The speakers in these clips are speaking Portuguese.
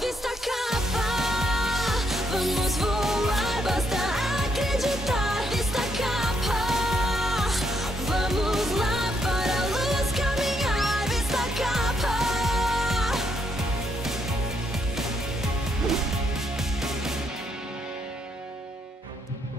Vista capa, vamos voar, basta acreditar. Vista capa, vamos lá para a luz caminhar. Vista capa.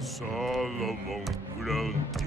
Solomon Grant,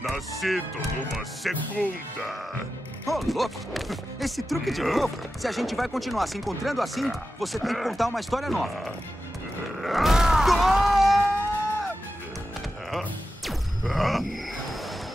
nascido numa segunda. Ô, louco! Esse truque de novo? Se a gente vai continuar se encontrando assim, você tem que contar uma história nova.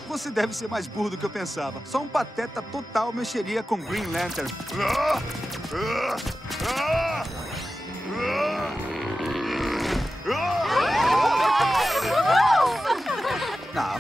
Você deve ser mais burro do que eu pensava. Só um pateta total mexeria com Green Lantern. Ah,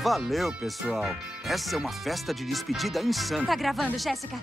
valeu, pessoal. Essa é uma festa de despedida insana. Tá gravando, Jéssica?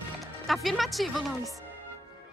Afirmativo, Lois.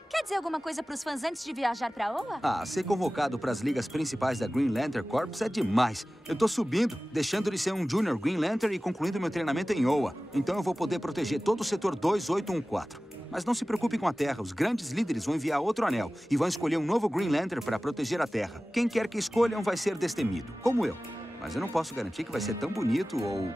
Quer dizer alguma coisa pros fãs antes de viajar pra Oa? Ah, ser convocado para as ligas principais da Green Lantern Corps é demais. Eu tô subindo, deixando de ser um Junior Green Lantern e concluindo meu treinamento em Oa. Então eu vou poder proteger todo o setor 2814. Mas não se preocupe com a Terra, os grandes líderes vão enviar outro anel e vão escolher um novo Green Lantern para proteger a Terra. Quem quer que escolham vai ser destemido, como eu. Mas eu não posso garantir que vai ser tão bonito ou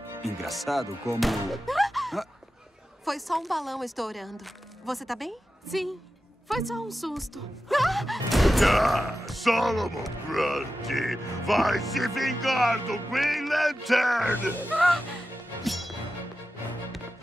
engraçado como... Foi só um balão estourando. Você tá bem? Sim, foi só um susto. Ah, Solomon Grant vai se vingar do Green Lantern!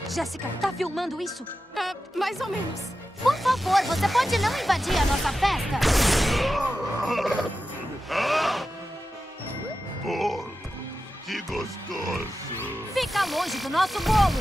Jéssica, tá filmando isso? É, mais ou menos. Por favor, você pode não invadir a nossa festa? Bolo, que gostoso! Fica longe do nosso bolo!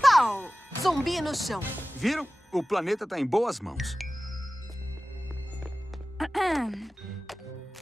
Pau! Zumbi no chão. Viram? O planeta tá em boas mãos.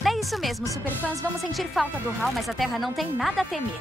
É isso mesmo, superfãs. Vamos sentir falta do Hal, mas a Terra não tem nada a temer.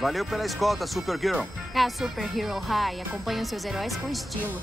Valeu pela escolta, Supergirl. A Super Hero High acompanha seus heróis com estilo.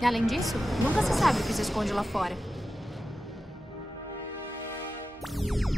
E, além disso, nunca se sabe o que se esconde lá fora.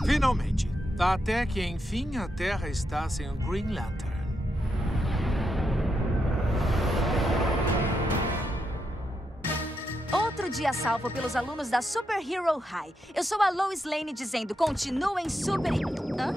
Finalmente. Até que, enfim, a Terra está sem o Green Lantern. Outro dia salvo pelos alunos da Super Hero High. Eu sou a Lois Lane dizendo, continuem super... Hã?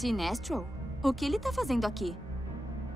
Sinestro? O que ele tá fazendo aqui?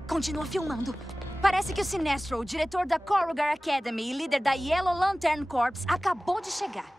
Continua filmando. Parece que o Sinestro, o diretor da Corrugar Academy e líder da Yellow Lantern Corps, acabou de chegar.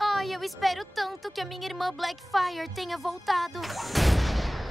Ai, eu espero tanto que a minha irmã Blackfire tenha voltado.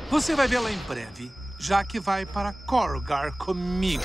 Você vai vê-la em breve, já que vai para Corgar comigo.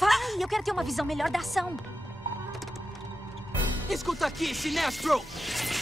Vai, eu quero ter uma visão melhor da ação. Escuta aqui, Sinestro!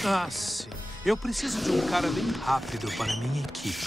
Ah, sim. Eu preciso de um cara bem rápido para minha equipe.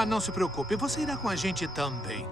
Ah, não se preocupe, você irá com a gente também.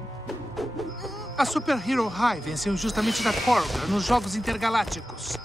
A Super Hero High venceu justamente da Corgar nos Jogos Intergalácticos.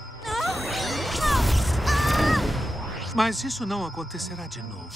Mas isso não acontecerá de novo.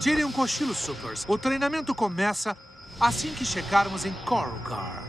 Tirem um cochilo, Supers. O treinamento começa assim que chegarmos em Corgar.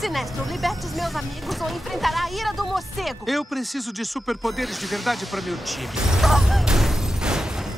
Sinestro, liberte os meus amigos ou enfrentará a ira do morcego. Eu preciso de superpoderes de verdade para meu time.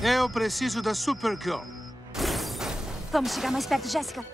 Eu preciso da Supergirl. Vamos chegar mais perto, Jéssica.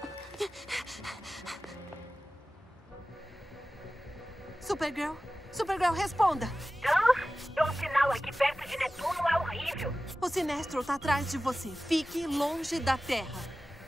Supergirl, Supergirl, responda. Hã? O sinal aqui perto de Netuno é horrível. O Sinestro tá atrás de você. Fique longe da Terra.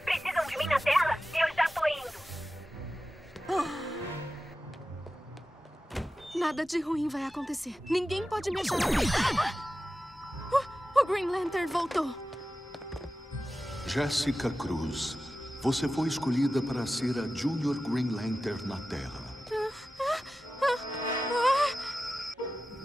Precisam de mim na Terra? Eu já tô indo. Nada de ruim vai acontecer. Ninguém pode me achar Green Lantern voltou. Jéssica Cruz, Você foi escolhida para ser a Junior Green Lantern na Terra.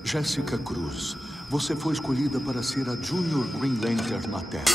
Jéssica Cruz, você foi escolhida para ser a Junior Green Lantern na Terra.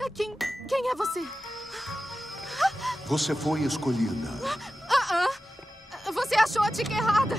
Ah, Quem, quem é você? Você foi escolhida. Ah, ah. Você achou a tica errada.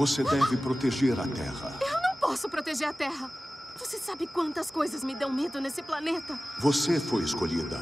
Você deve proteger a Terra. Eu não posso proteger a Terra. Você sabe quantas coisas me dão medo nesse planeta? Você foi escolhida.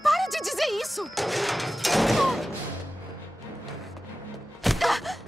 Para de dizer isso!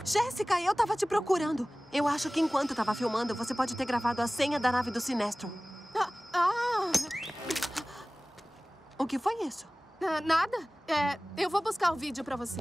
Jéssica, eu tava te procurando. Eu acho que enquanto tava filmando, você pode ter gravado a senha da nave do Sinestro. Ah, ah, O que foi isso? ah, nada. É, eu vou buscar o vídeo pra você.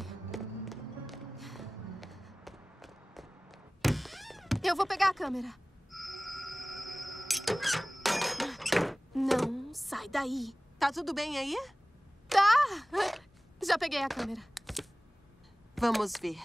Eu vou pegar a câmera. Não, sai daí. Tá tudo bem aí? Tá! Já peguei a câmera. Vamos ver.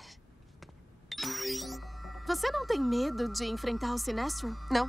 Você não tem medo de enfrentar o Sinestro? Não.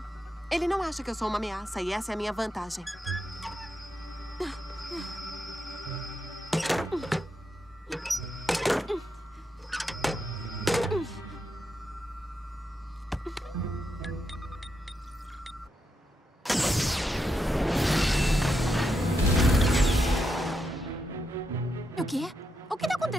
Ele não acha que eu sou uma ameaça e essa é a minha vantagem.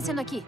Acontecendo aqui?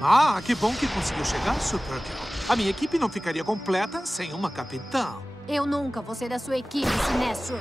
Ah, que bom que conseguiu chegar, Supergirl. A minha equipe não ficaria completa sem uma capitã. Eu nunca vou ser da sua equipe, Sinestro.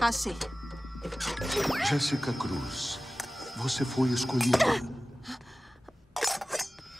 Achei. Jéssica Cruz, você foi escolhida.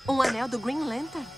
Um anel do Green Lantern?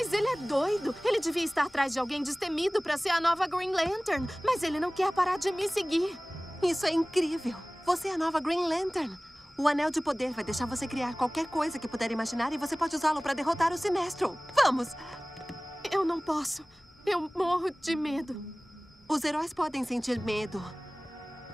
Mas ele é doido. Ele devia estar atrás de alguém destemido pra ser a nova Green Lantern. Mas ele não quer parar de me seguir. Isso é incrível. Você é a nova Green Lantern. O anel de poder vai deixar você criar qualquer coisa que puder imaginar e você pode usá-lo para derrotar o Sinestro. Vamos! Eu não posso. Eu morro de medo. Os heróis podem sentir medo.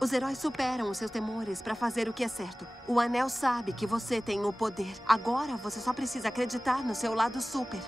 Os heróis superam os seus temores para fazer o que é certo. O anel sabe que você tem o poder. Agora você só precisa acreditar no seu lado super.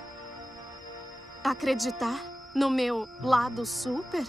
Acreditar no meu lado super?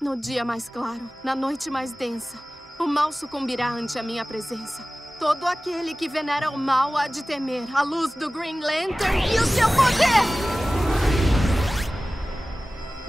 No dia mais claro, na noite mais densa, o mal sucumbirá ante a minha presença. Todo aquele que venera o mal há de temer a luz do Green Lantern e o seu poder!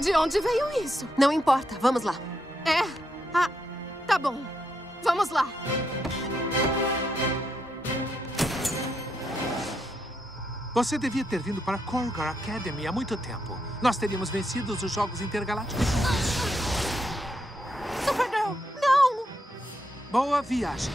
De onde veio isso? Não importa, vamos lá. É? Ah, tá bom. Vamos lá. Você devia ter vindo para Korgar Academy há muito tempo. Nós teríamos vencido os Jogos Intergalácticos. Supergirl, não! Boa viagem.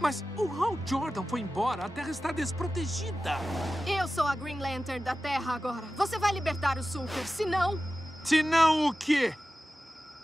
Mas o Hal Jordan foi embora. A Terra está desprotegida. Eu sou a Green Lantern da Terra agora. Você vai libertar o Super, senão... Se não, o quê?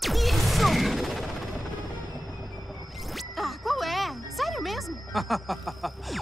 Isso! Ah, qual é? Sério mesmo?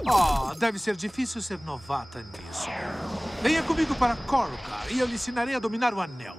oh, deve ser difícil ser novata nisso. Venha comigo para Korgar e eu lhe ensinarei a dominar o anel.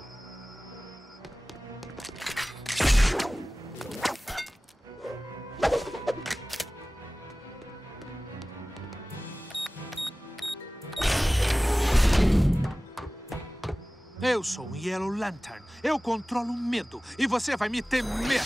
Eu sou um Yellow Lantern. Eu controlo o medo e você vai me temer.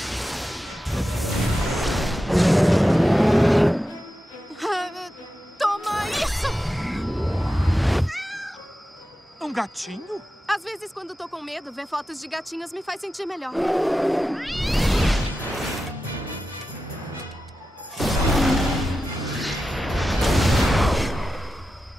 Gatinho? Às vezes, quando tô com medo, ver fotos de gatinhos me faz sentir melhor.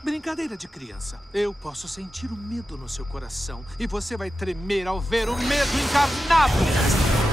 Brincadeira de criança. Eu posso sentir o medo no seu coração e você vai tremer ao ver o medo encarnado.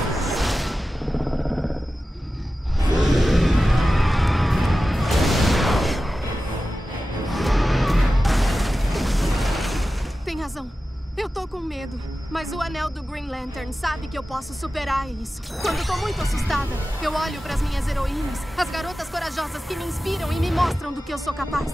Green Lantern sabe que eu posso superar isso. Quando tô muito assustada, eu olho pras minhas heroínas, as garotas corajosas que me inspiram e me mostram do que eu sou capaz.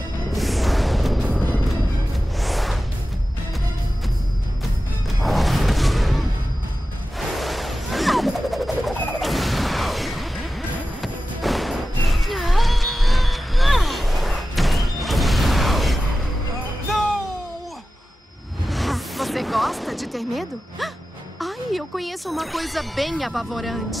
Coisa bem apavorante.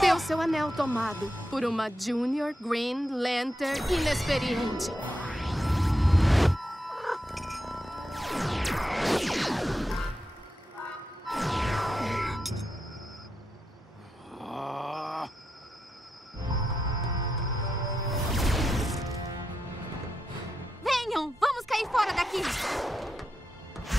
Ter o seu anel tomado por uma Junior Green Lantern inexperiente.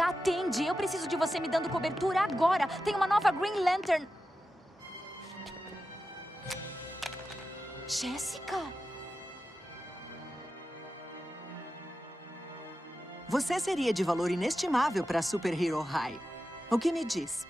Atende. Eu preciso de você me dando cobertura agora. Tem uma nova Green Lantern. Jéssica? Você seria de valor inestimável para Super Hero High. O que me diz?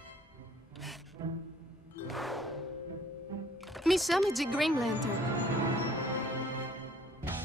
Me chame de Green Lantern.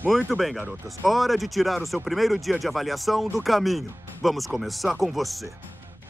Muito bem, garotas. Hora de tirar o seu primeiro dia de avaliação do caminho. Vamos começar com você.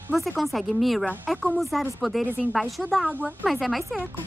Você consegue, Mira? É como usar os poderes embaixo d'água, mas é mais seco.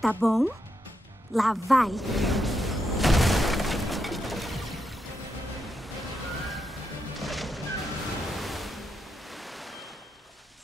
Tá bom? Lá vai.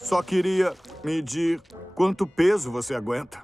Só queria medir quanto peso você aguenta.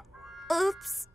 Ups.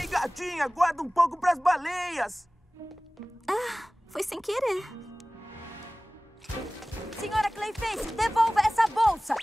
Ei, gatinha, guarda um pouco pras baleias! Ah, foi sem querer. Senhora Clayface, devolva essa bolsa!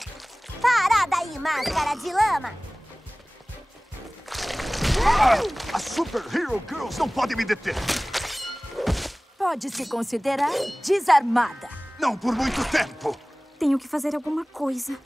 Parada aí, máscara de lama! As Super Hero Girls não podem me deter! Pode se considerar desarmada. Não por muito tempo! Tenho que fazer alguma coisa.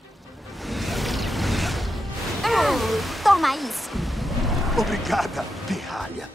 Toma isso! Obrigada, pirralha.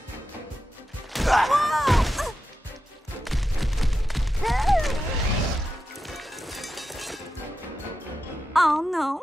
Oh, não.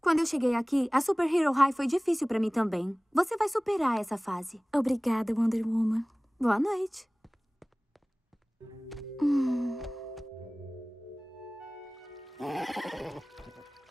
Quando eu cheguei aqui, a Super Hero High foi difícil pra mim também. Você vai superar essa fase. Obrigada, Wonder Woman. Boa noite. Hum.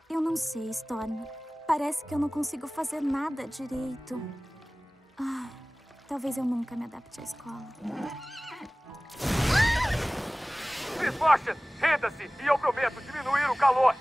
Eu não sei, Storm. Parece que eu não consigo fazer nada direito. Ah, talvez eu nunca me adapte à escola. Miss Martian, renda-se e eu prometo diminuir o calor.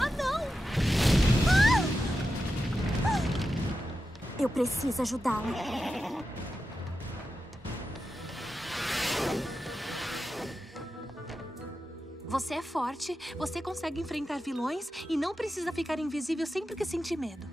Ah, não! Eu preciso ajudá-lo. Você é forte, você consegue enfrentar vilões e não precisa ficar invisível sempre que sentir medo.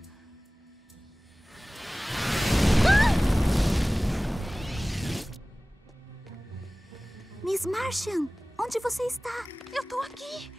Miss Martian, onde você está? Eu tô aqui.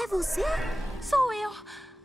É você? Sou eu.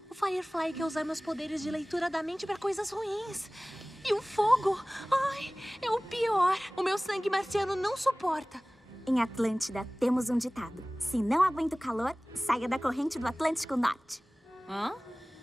O Firefly quer usar meus poderes de leitura da mente pra coisas ruins. E o fogo? Ai, é o pior. O meu sangue marciano não suporta. Em Atlântida, temos um ditado. Se não aguenta o calor, saia da corrente do Atlântico Norte. Hã?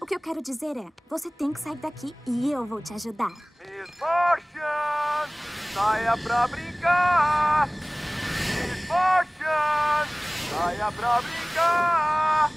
O que eu quero dizer é, você tem que sair daqui e eu vou te ajudar. Miss Martian, saia pra brincar. Miss Martian, saia pra brincar.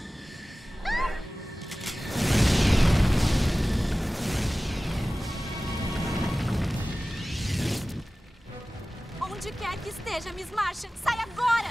Onde quer que esteja, Miss Martian, sai agora!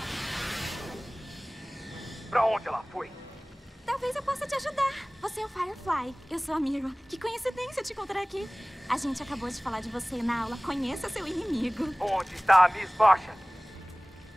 Pra onde ela foi? Talvez eu possa te ajudar. Você é o Firefly. Eu sou a Mira. Que coincidência te encontrar aqui. A gente acabou de falar de você na aula. Conheça seu inimigo. Onde está a Miss Martian?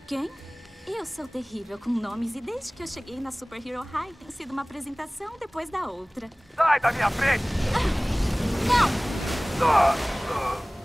Quem? Eu sou terrível com nomes e desde que eu cheguei na Super Hero High tem sido uma apresentação depois da outra. Sai da minha frente! Não! Ah, ah.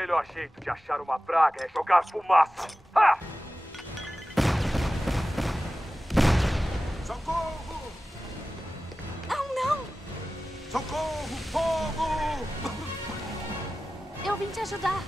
Melhor jeito de achar uma praga é jogar fumaça. Ah! Socorro! Oh, não! Socorro! Fogo! Eu vim te ajudar.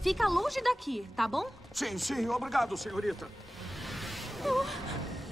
Fica longe daqui, tá bom? Sim, sim, obrigado, senhorita.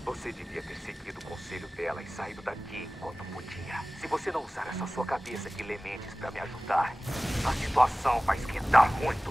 Você devia ter seguido o conselho dela e saído daqui enquanto podia. Se você não usar essa sua cabeça de lementes pra me ajudar, a situação vai esquentar muito.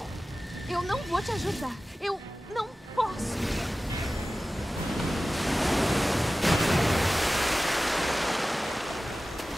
Eu não vou te ajudar. Eu não posso.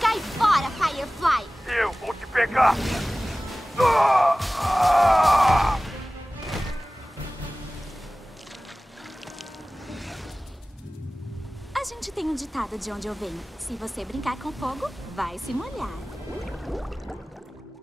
Cai fora, Firefly! Eu vou te pegar! Ah! Gente tem um ditado de onde eu venho. Se você brincar com fogo, vai se molhar.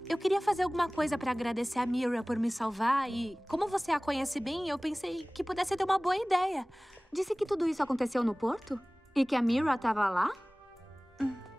Eu queria fazer alguma coisa pra agradecer a Mira por me salvar e, como você a conhece bem, eu pensei que pudesse ter uma boa ideia. Disse que tudo isso aconteceu no porto? E que a Mira tava lá?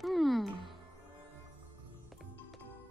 Hum.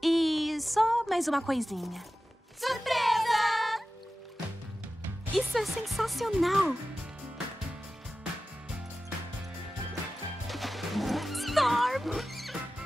E só mais uma coisinha. Surpresa! Isso é sensacional! Storm!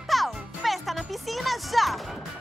Pau, festa na piscina já!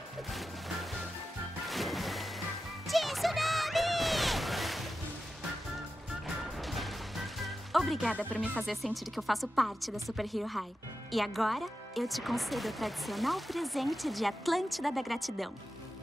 Obrigada por me fazer sentir que eu faço parte da Super Hero High. E agora, eu te concedo o tradicional presente de Atlântida da Gratidão.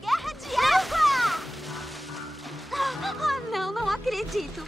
Guerra de água! Oh, não, não acredito.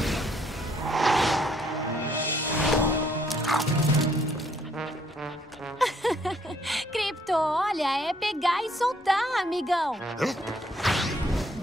Cripto, olha, é pegar e soltar, amigão.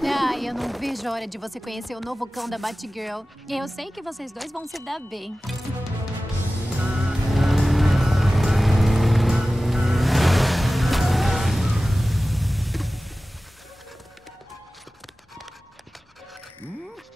Ai, eu não vejo a hora de você conhecer o novo cão da Batgirl. Eu sei que vocês dois vão se dar bem.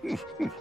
Esse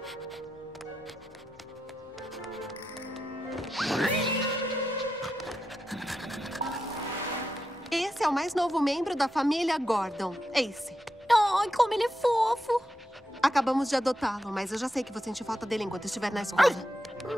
é o mais novo membro da família Gordon, Ace. Ai, como ele é fofo! Acabamos de adotá-lo, mas eu já sei que vou sentir falta dele enquanto estiver na escola.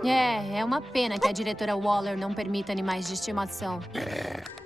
É, é uma pena que a diretora Waller não permita animais de estimação.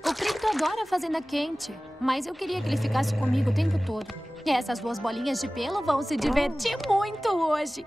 O Cripto adora a fazenda quente, mas eu queria que ele ficasse comigo o tempo todo. E essas duas bolinhas de pelo vão se divertir muito hoje.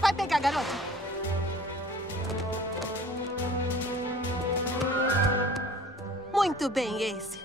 Vai pegar, garota! Muito bem, Ace.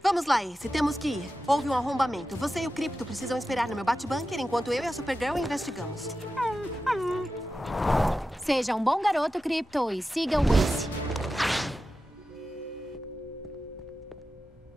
Vamos lá, Ace. Temos que ir. Houve um arrombamento. Você e o Cripto precisam esperar no meu bate-bunker enquanto eu e a Supergirl investigamos. Seja um bom garoto, Cripto, e siga o Ace.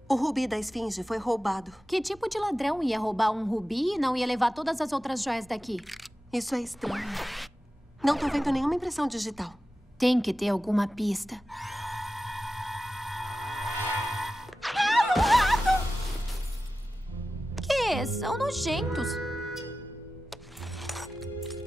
O rubi da esfinge foi roubado. Que tipo de ladrão ia roubar um rubi e não ia levar todas as outras joias daqui? Isso é estranho. Não tô vendo nenhuma impressão digital. Tem que ter alguma pista. Que? São nojentos.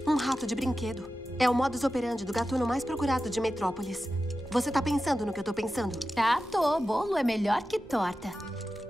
Um rato de brinquedo. É o modus operandi do gatuno mais procurado de Metrópolis. Você tá pensando no que eu tô pensando? Tá, tô. Bolo é melhor que torta.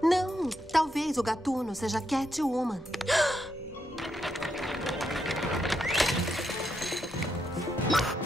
Não, talvez o gatuno seja Catwoman. Impressão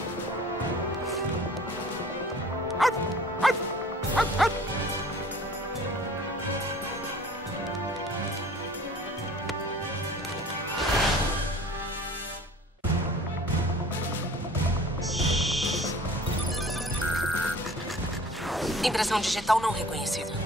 digital não reconhecida.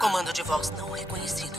Comando de voz não reconhecido.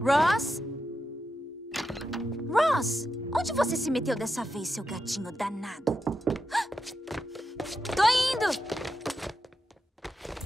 Ross? Ross, onde você se meteu dessa vez, seu gatinho danado?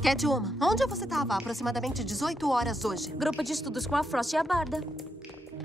Catwoman, onde você tava há aproximadamente 18 horas hoje? Grupo de estudos com a Frost e a Barda.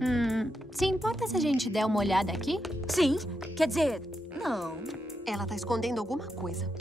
Hum, se importa se a gente der uma olhada aqui? Sim, quer dizer, não. Ela tá escondendo alguma coisa.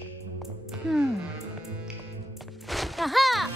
Hum. Aham!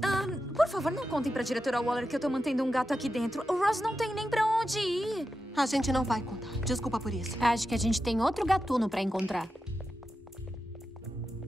Ahn, por favor, não contem pra diretora Waller que eu tô mantendo um gato aqui dentro. O Ross não tem nem pra onde ir. A gente não vai contar. Desculpa por isso. Acho que a gente tem outro gatuno pra encontrar.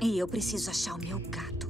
E eu preciso achar o meu gato.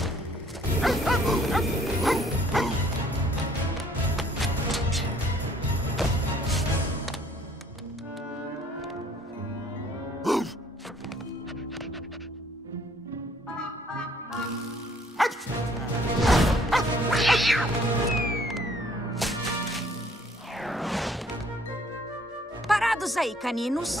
Caninos.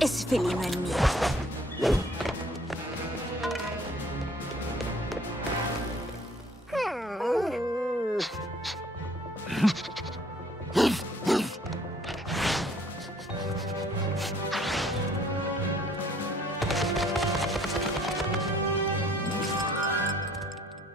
Esse felino é meu.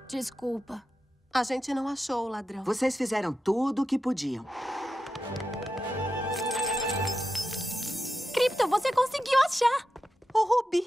Desculpa. A gente não achou o ladrão. Vocês fizeram tudo o que podiam. O Rubi.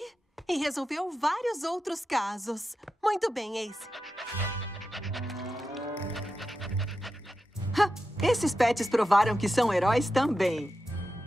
E resolveu vários outros casos. Muito bem, Ace. Ha! Esses pets provaram que são heróis também.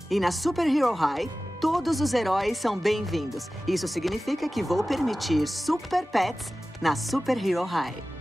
E na Super Hero High, todos os heróis são bem-vindos. Isso significa que vou permitir Super Pets na Super Hero High.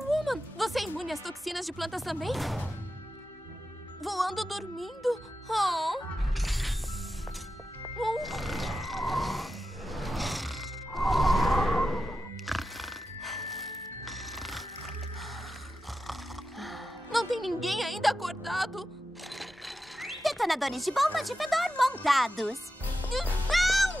Montados.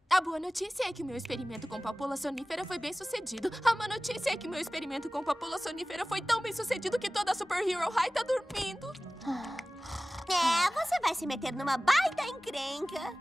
A boa notícia é que o meu experimento com papoula sonífera foi bem sucedido. A má notícia é que o meu experimento com papoula sonífera foi tão bem sucedido que toda a Super Hero High tá dormindo. É, você vai se meter numa baita encrenca.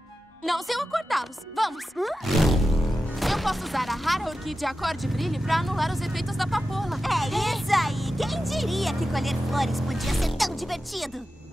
Não se eu acordá-los. Vamos. Eu posso usar a rara orquídea acorde brilhe pra anular os efeitos da papoula. É isso aí. Quem diria que colher flores podia ser tão divertido?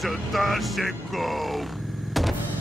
Jantar chegou!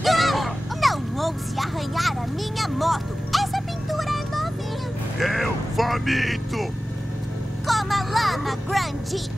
Não ouse arranhar a minha moto. Essa pintura é novinha. Eu vomito! Coma lama, Grande.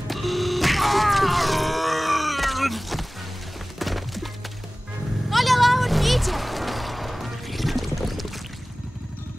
Olha lá a orquídea.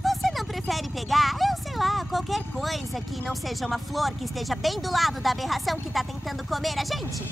Você não prefere pegar, eu sei lá, qualquer coisa que não seja uma flor que esteja bem do lado da aberração que tá tentando comer a gente?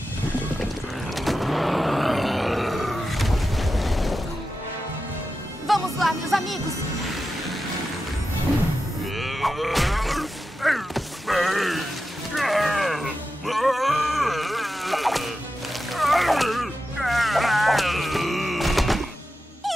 Vamos lá, meus amigos.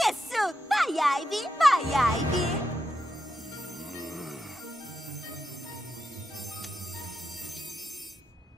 Isso! Vai, Ivy! Vai, Ivy!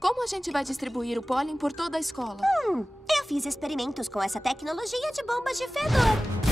Como a gente vai distribuir o pólen por toda a escola? Hum, fiz experimentos com essa tecnologia de bombas de fedor.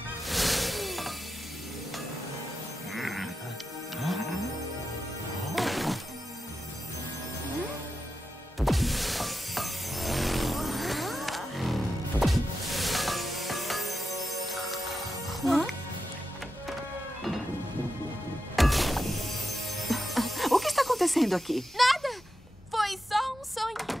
Fazendo aqui? Nada! Foi só um sonho.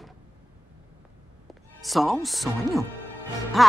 Só um sonho?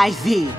Ivy!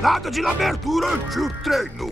Nada de lamer durante o treino.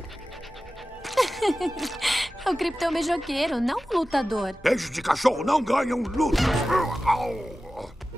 O Krypto um beijoqueiro, não um lutador. Beijos de cachorro não ganham lutas.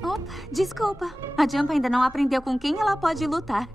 Opa, desculpa. A Jump ainda não aprendeu com quem ela pode lutar.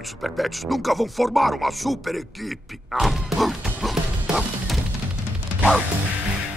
Os Super Pets nunca vão formar uma super equipe.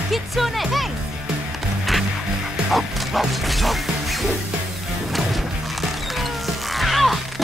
Kitsune, vem!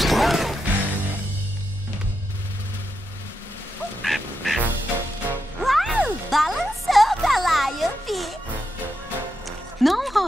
Uau!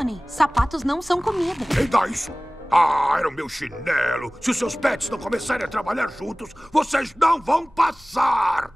Rony. Sapatos não são comida. Quem dá isso? Ah, era o meu chinelo. Se os seus pets não começarem a trabalhar juntos, vocês não vão passar!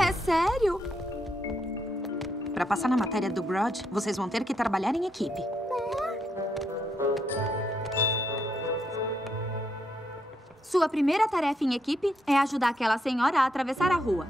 É sério? Para passar na matéria do Broad, vocês vão ter que trabalhar em equipe. Sua primeira tarefa em equipe é ajudar aquela senhora a atravessar a rua.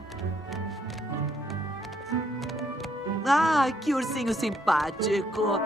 Ai, que ursinho simpático.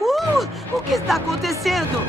Uh, o que está acontecendo?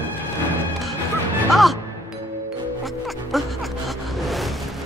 Ah!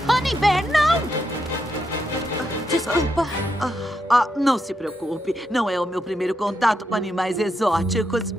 Honey Bear, não! Desculpa. Ah, ah, não se preocupe. Não é o meu primeiro contato com animais exóticos.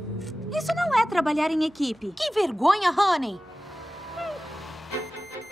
Isso não é trabalhar em equipe. Que vergonha, Honey!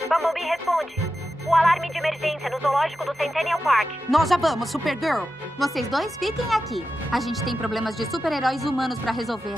Bumblebee responde. O alarme de emergência no zoológico do Centennial Park. Nós já vamos, Supergirl. Vocês dois fiquem aqui. A gente tem problemas de super-heróis humanos pra resolver.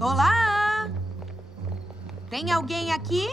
Olá! Tem alguém aqui?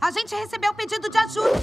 A gente recebeu pedido de ajuda.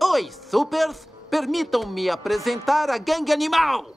Oi, Supers! Permitam-me apresentar a Gangue Animal!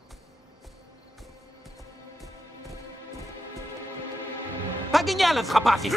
Paguem elas, rapazes!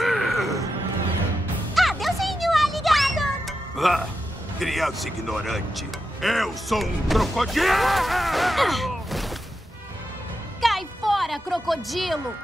Adeusinho, alligator! Ah, criança ignorante. Eu sou um crocodilo! Cai fora, crocodilo!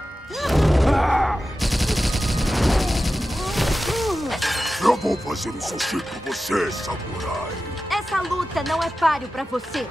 Eu vou fazer um sushi com você, samurai. Essa luta não é páreo pra você.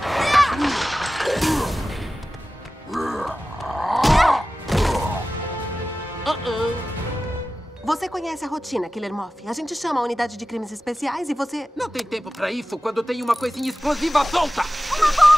Você conhece a rotina, Killer Moth. A gente chama a unidade de crimes especiais e você... Não tem tempo pra isso quando tem uma coisinha explosiva solta! Uma bomba!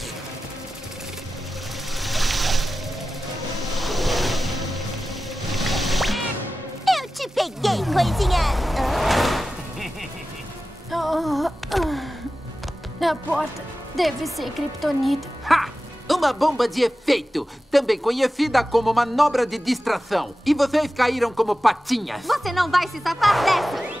Deve ser kryptonita. Ha! Uma bomba de efeito, também conhecida como manobra de distração. E vocês caíram como patinhas. Você não vai se safar dessa!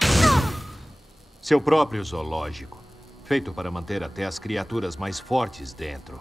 Seu próprio zoológico. Feito para manter até as criaturas mais fortes dentro.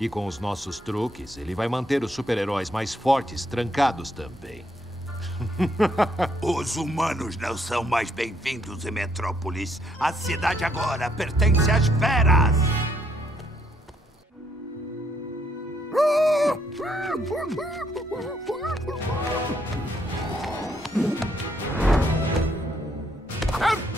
E com os nossos truques, ele vai manter os super-heróis mais fortes trancados também. Os humanos não são mais bem-vindos em Metrópolis. A cidade agora pertence às feras.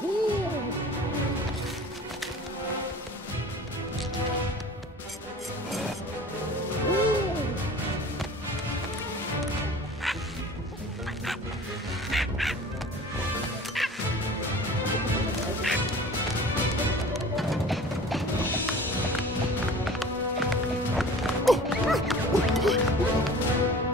Tirem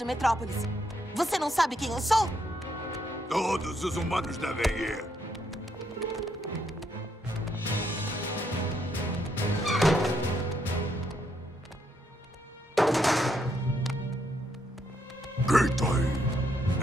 de Metrópolis. Você não sabe quem eu sou? Todos os humanos devem ir. Gator,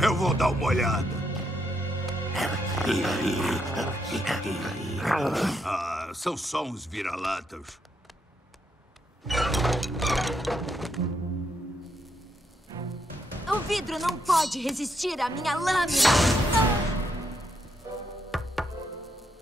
eu vou dar uma olhada. Ah, são só uns vira-latas. O vidro não pode resistir à minha lâmina.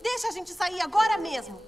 Deixa a gente sair agora mesmo.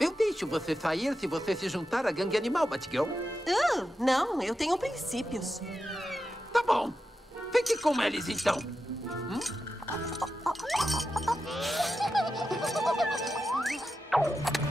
Eu deixo você sair se você se juntar à gangue animal, Batgirl. Ah, não, eu tenho princípios. Tá bom. Fique com eles, então. Hum?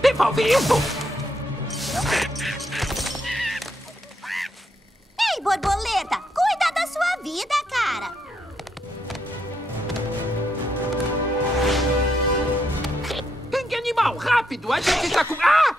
Devolve isso! Rápido! A gente está com... Ah!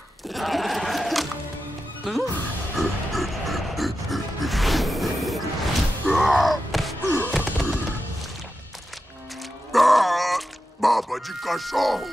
Ah, baba de cachorro.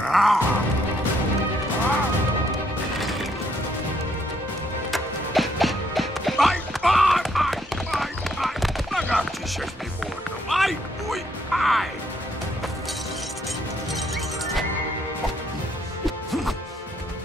Ah. Ai, ai, ai, ai, ai. Lagartixas me mordam. Ai, ui, ai.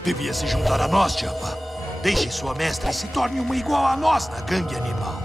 Devia se juntar a nós, Jamba. Deixe sua mestra e se torne uma igual a nós na gangue animal.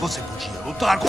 Você podia lutar com...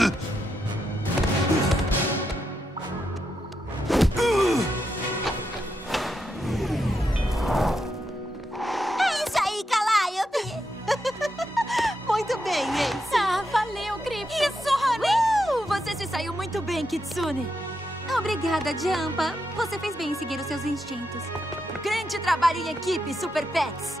Em equipe, Super Pets.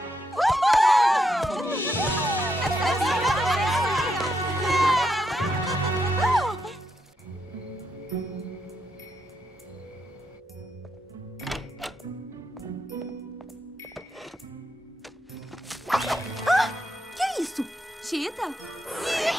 Que é isso? Cheetah?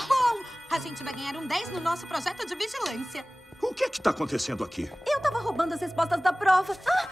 Bom, a gente vai ganhar um 10 no nosso projeto de vigilância. O que é que está acontecendo aqui? Eu tava roubando as respostas da prova. Ah,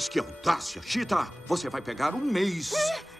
Mas que audácia, Chita! Você vai pegar um mês.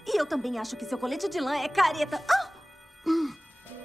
E eu também acho que seu colete de lã é careta. Ah,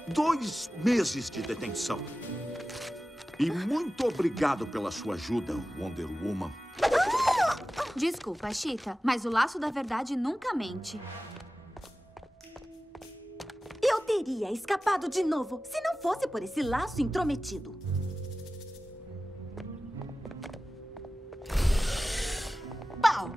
Dois meses de detenção. E muito obrigado pela sua ajuda, Wonder Woman. Desculpa, Chita, mas o laço da verdade nunca mente. Eu teria escapado de novo se não fosse por esse laço intrometido.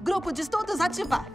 Grupo de estudos ativar.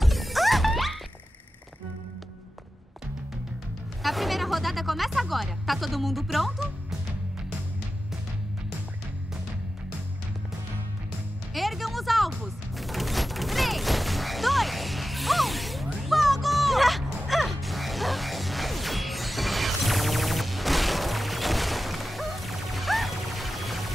A primeira rodada começa agora. Tá todo mundo pronto?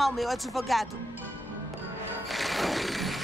Chamar o meu advogado.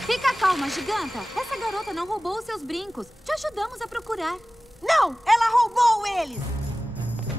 Fica calma, giganta. Essa garota não roubou os seus brincos. Te ajudamos a procurar. Não! Ela roubou eles!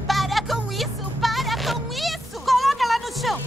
Para com isso! Para com isso! Coloca ela no chão!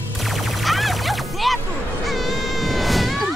Ai, meu dedo!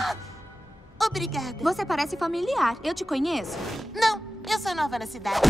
Ah! Obrigada. Você parece familiar. Eu te conheço? Não, eu sou nova na cidade.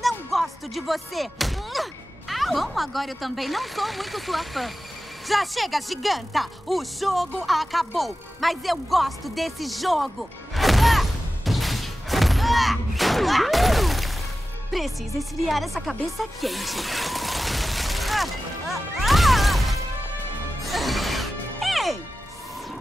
Não gosto de você! Bom, agora eu também não sou muito sua fã. Já chega, giganta! O jogo acabou, mas eu gosto desse jogo. Precisa esfriar essa cabeça quente. Ei!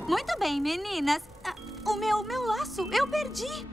Muito bem, meninas. Ah, O meu, meu laço, eu perdi.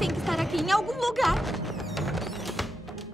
Tem que estar aqui em algum lugar.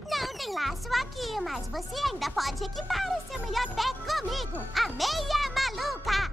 Não tem laço aqui, mas você ainda pode equipar o seu melhor pé comigo, a meia maluca.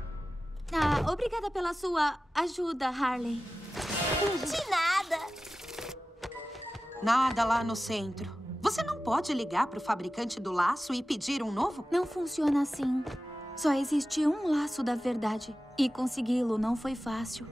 Ah, obrigada pela sua ajuda, Harley. De nada. Nada lá no centro. Você não pode ligar para o fabricante do laço e pedir um novo? Não funciona assim. Só existe um laço da verdade. E consegui-lo não foi fácil.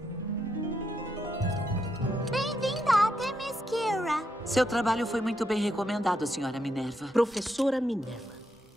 Seu trabalho foi muito bem recomendado, senhora Minerva. Professora Minerva,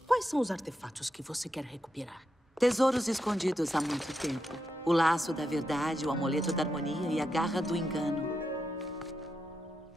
quais são os artefatos que você quer recuperar? Tesouros escondidos há muito tempo. O laço da verdade, o amuleto da harmonia e a garra do engano.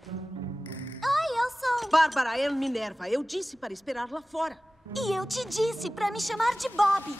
Oi, eu sou... Bárbara Ann Minerva, eu disse para esperar lá fora. E eu te disse para me chamar de Bob.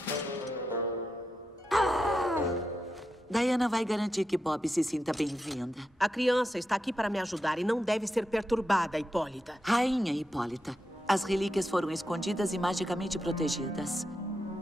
Diana vai garantir que Bob se sinta bem-vinda. A criança está aqui para me ajudar e não deve ser perturbada, Hipólita. Rainha Hipólita, as relíquias foram escondidas e magicamente protegidas.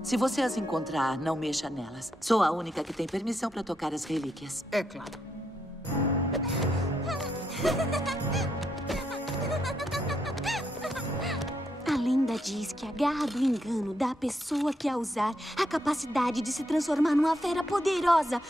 Se você as encontrar, não mexa nelas. Sou a única que tem permissão para tocar as relíquias. É claro. A lenda diz que a garra do engano dá à pessoa que a usar a capacidade de se transformar numa fera poderosa,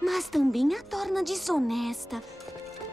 mas também a torna desonesta.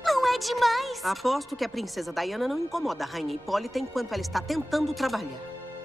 Não é demais? Aposto que a princesa Diana não incomoda a rainha Hipólita enquanto ela está tentando trabalhar.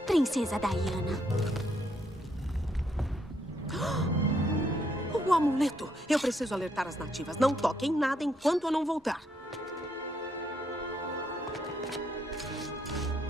Princesa Diana. O amuleto! Eu preciso alertar as nativas. Não toquem nada enquanto eu não voltar.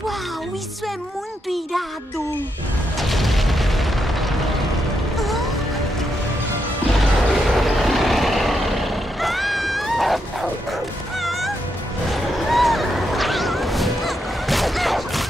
Uau, isso é muito irado!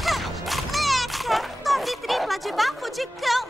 Meca, dose tripla de bafo de cão.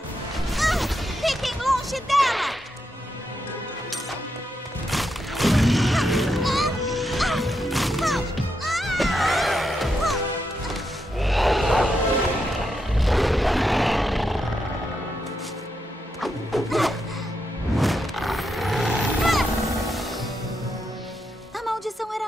Ah, Fiquem longe dela.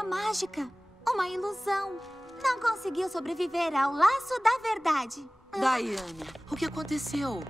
Mágica. Uma ilusão. Não conseguiu sobreviver ao laço da verdade. Diana, o que aconteceu?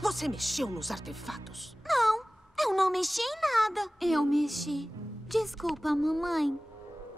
Você mexeu nos artefatos? Não, eu não mexi em nada. Eu mexi. Desculpa, mamãe.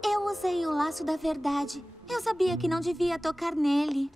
Eu usei o laço da verdade. Eu sabia que não devia tocar nele.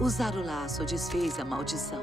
Usar o laço desfez a maldição.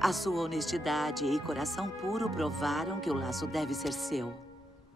A sua honestidade e coração puro provaram que o laço deve ser seu.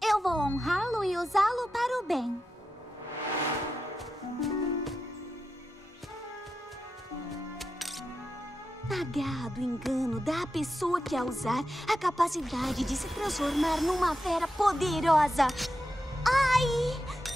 Eu vou honrá-lo e usá-lo para o bem. A garra do engano à pessoa que a usar a capacidade de se transformar numa fera poderosa. Ai!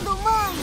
Mãe!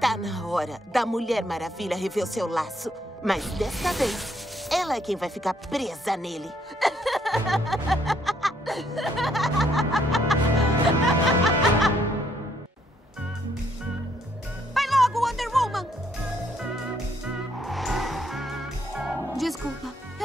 Tá na hora da Mulher Maravilha rever o seu laço. Mas desta vez, ela é quem vai ficar presa nele.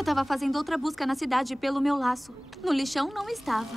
Desculpa, eu tava fazendo outra busca na cidade pelo meu laço. No lixão não estava.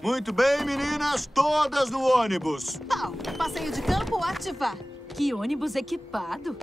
Muito bem, meninas, todas no ônibus. Pau, passeio de campo ativar. Que ônibus equipado.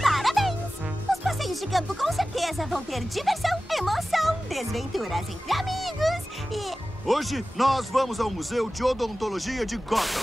Parabéns! Os passeios de campo com certeza vão ter diversão, emoção, desventuras entre amigos e... Hoje, nós vamos ao Museu de Odontologia de Gotham.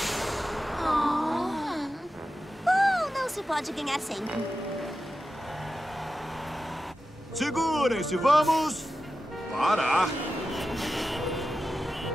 Bom, não se pode ganhar sempre. Segurem-se, vamos parar.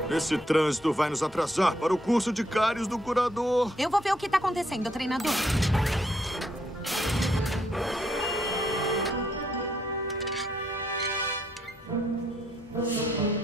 Esse trânsito vai nos atrasar para o curso de cáries do curador. Eu vou ver o que tá acontecendo, treinador.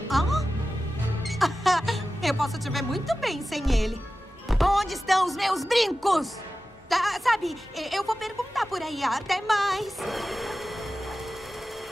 Ah? Eu posso te ver muito bem sem ele. Onde estão os meus brincos? Tá, sabe, eu vou perguntar por aí. Até mais.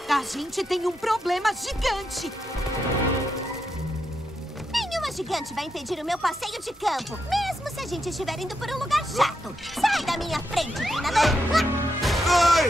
A gente tem um problema gigante. gigante vai impedir o meu passeio de campo. Mesmo se a gente estiver indo por um lugar chato. Sai da minha frente, treinador. Ai!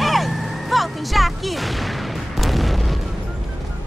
Ei, voltem já aqui.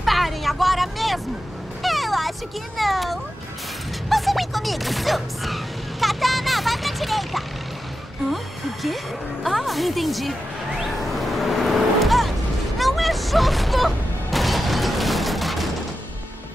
Parem agora mesmo. Eu acho que não. Você vem comigo, Sups. Katana, vai pra direita. Hã? O quê? Ah, entendi. Ah, não é justo!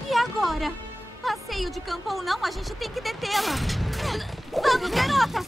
E agora? Passeio de campo ou não, a gente tem que detê-la. Vamos, garotas!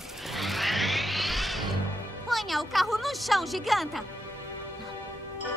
Ponha o carro no chão, giganta!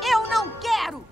Eu não quero!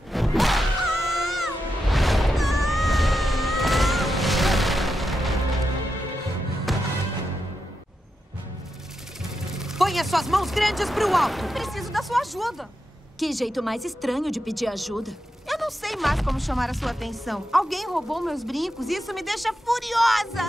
Suas mãos grandes pro alto! Preciso da sua ajuda. Que jeito mais estranho de pedir ajuda. Eu não sei mais como chamar a sua atenção. Alguém roubou meus brincos e isso me deixa furiosa!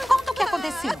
Conta o que aconteceu.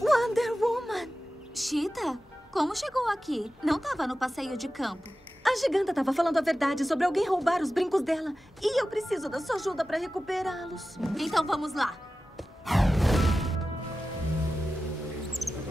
Wonder Woman! Cheetah, como chegou aqui? Não estava no passeio de campo. A giganta estava falando a verdade sobre alguém roubar os brincos dela. E eu preciso da sua ajuda para recuperá-los. Então vamos lá.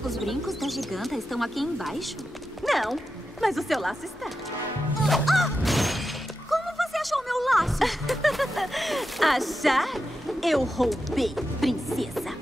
Os brincos da giganta estão aqui embaixo? Não, mas o seu laço está. Ah! Como você achou meu laço? Achar? Eu roubei, princesa.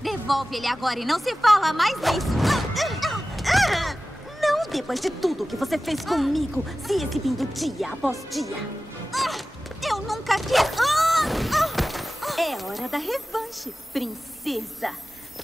Devolve ele agora e não se fala mais nisso. Não depois de tudo que você fez comigo, se exibindo dia após dia. Eu nunca quis... É hora da revanche, princesa.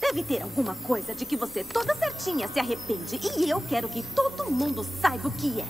Deve ter alguma coisa de que você toda certinha se arrepende. E eu quero que todo mundo saiba o que é.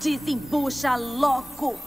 Desembucha logo.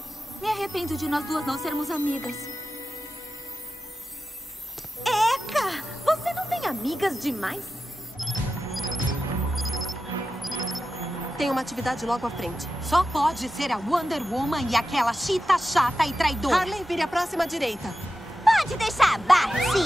Me arrependo de nós duas não sermos amigas. Eca! Você não tem amigas demais? Tem uma atividade logo à frente. Só pode ser a Wonder Woman e aquela chita chata e traidora. Harley, vire a próxima direita. Pode deixar, Bate!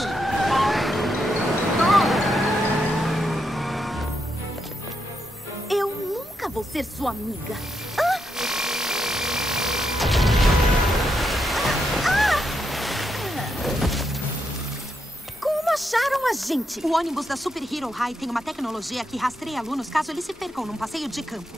Eu nunca vou ser sua amiga. Como acharam a gente? O ônibus da Super Hero High tem uma tecnologia que rastreia alunos caso eles se percam num passeio de campo.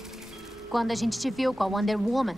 Quando a gente te viu com a Wonder Woman,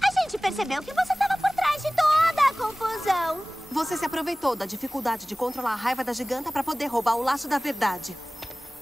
A gente percebeu que você estava por trás de toda a confusão. Você se aproveitou da dificuldade de controlar a raiva da giganta para poder roubar o laço da verdade.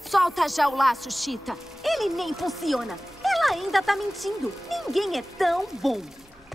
Solta já o laço, Chita. Ele nem funciona. Ela ainda tá mentindo. Ninguém é tão bom.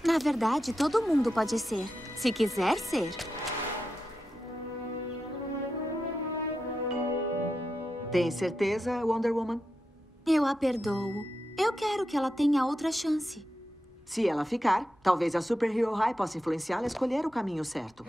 Na verdade, todo mundo pode ser. Se quiser ser. Tem certeza, Wonder Woman? Eu a perdoo. Eu quero que ela tenha outra chance. Se ela ficar, talvez a Super Hero High possa influenciá-la a escolher o caminho certo.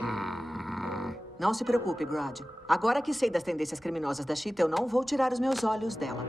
Não se preocupe, Grodd. Agora que sei das tendências criminosas da Cheetah, eu não vou tirar os meus olhos dela.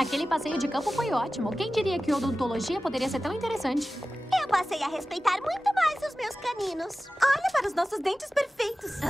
Aquele passeio de campo foi ótimo. Quem diria que odontologia poderia ser tão interessante? Eu passei a respeitar muito mais os meus caninos. Olha para os nossos dentes perfeitos.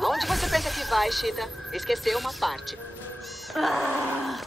Onde você pensa que vai, Cheetah? Esqueceu uma parte.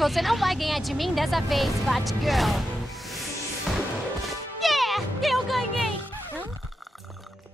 Você não vai ganhar de mim dessa vez, Batgirl.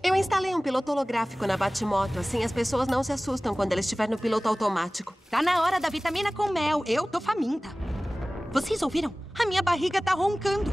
Eu instalei um piloto holográfico na Batmoto, assim as pessoas não se assustam quando ela estiver no piloto automático. Tá na hora da vitamina com mel. Eu tô faminta. Vocês ouviram? A minha barriga tá roncando.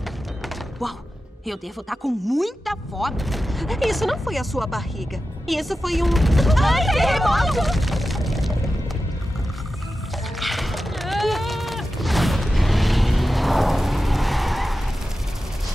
Uau! Eu devo estar com muita fome. Isso não foi a sua barriga. Isso foi um... Ai, terremoto!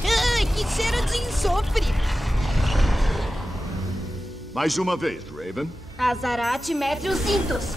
Ai, que cheiro de enxofre! Mais uma vez, Raven. Azarate, mete os cintos!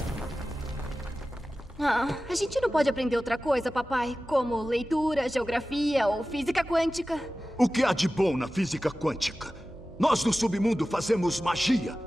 Ah, a gente não pode aprender outra coisa, papai. Como leitura, geografia ou física quântica. O que há de bom na física quântica? Nós no submundo fazemos magia.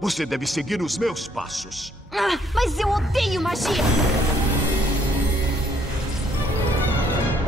Você deve seguir os meus passos. Ah, mas eu odeio magia!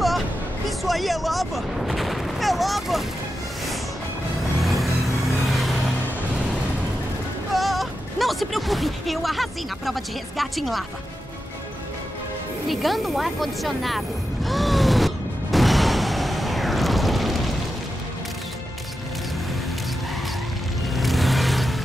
Ah, isso aí é lava! É lava! Se preocupe, eu arrasei na prova de resgate em lava. Ligando o ar-condicionado.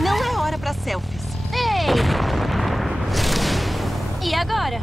Não é hora para selfies. Ei! E agora?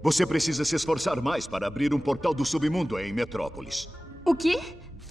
Você precisa se esforçar mais para abrir um portal do submundo em Metrópolis. O quê?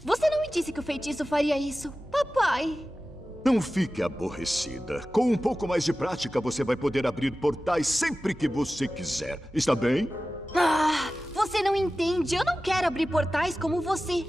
Você não me disse que o feitiço faria isso. Papai! Não fique aborrecida. Com um pouco mais de prática, você vai poder abrir portais sempre que você quiser. Está bem? Ah, você não entende. Eu não quero abrir portais como você.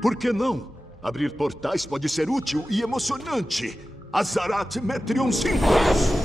Por que não? Abrir portais pode ser útil e emocionante. Azarat Metrion simples.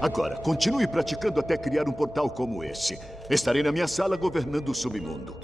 Agora, continue praticando até criar um portal como esse. Estarei na minha sala governando o submundo.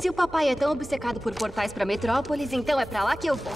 Se o papai é tão obcecado por portais para Metrópolis, então é para lá que eu vou.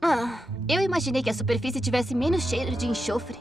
Ah, eu imaginei que a superfície tivesse menos cheiro de enxofre.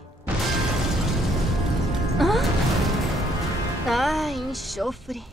Ah, ah enxofre.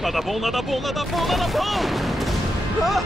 Nada bom, nada bom, nada bom, nada bom! Ah,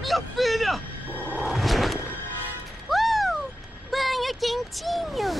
minha filha! Banho quentinho!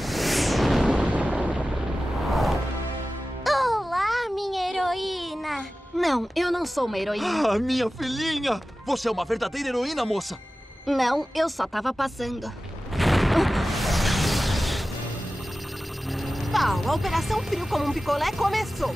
Olá, minha heroína! Não, eu não sou uma heroína. Ah, minha filhinha! Você é uma verdadeira heroína, moça! Não, eu só tava passando. Pau, a Operação Frio como um picolé começou!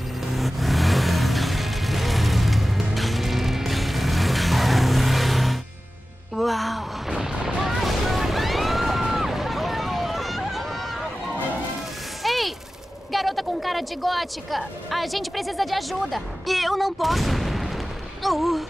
Uau! Garota com cara de gótica! A gente precisa de ajuda! Eu não posso! Uh.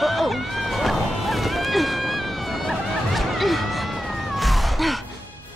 Oh,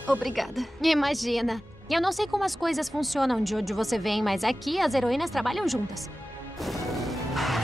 oh. Obrigada. Imagina. Eu não sei como as coisas funcionam de onde você vem, mas aqui as heroínas trabalham juntas.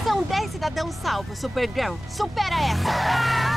São 10 cidadãos salvos, Supergirl. Supera essa!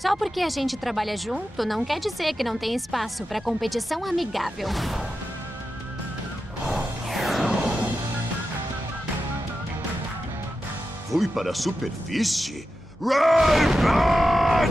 Só porque a gente trabalha junto, não quer dizer que não tem espaço para competição amigável. Fui para a superfície? Raven!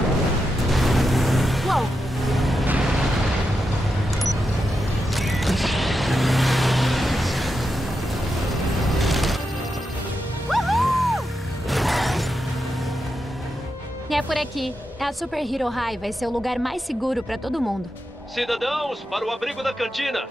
Por aqui. A Super Hero High vai ser o lugar mais seguro para todo mundo. Cidadãos, para o abrigo da cantina.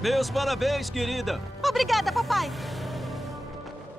Meus parabéns, querida. Obrigada, papai.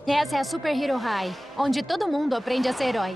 Essa é a Super Hero High, onde todo mundo aprende a ser herói.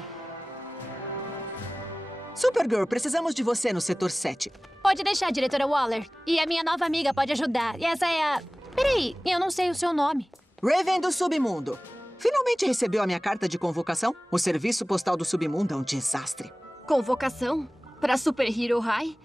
Supergirl, precisamos de você no setor 7. Pode deixar, diretora Waller. E a minha nova amiga pode ajudar. E essa é a... Peraí, eu não sei o seu nome. Raven do Submundo. Finalmente recebeu a minha carta de convocação? O serviço postal do Submundo é um desastre. Convocação? Pra Super Hero High?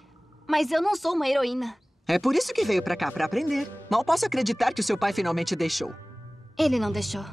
Mas eu não sou uma heroína. É por isso que veio pra cá, pra aprender. Mal posso acreditar que o seu pai finalmente deixou. Ele não deixou.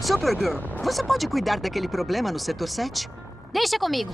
Supergirl, você pode cuidar daquele problema no setor 7? Deixa comigo.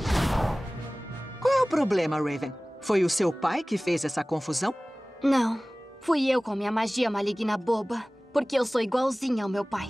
Qual é o problema, Raven? Foi o seu pai que fez essa confusão? Não. Fui eu com minha magia maligna boba. Porque eu sou igualzinha ao meu pai.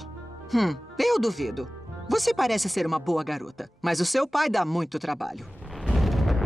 Hum, eu duvido. Você parece ser uma boa garota, mas o seu pai dá muito trabalho.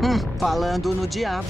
Hum, falando no diabo...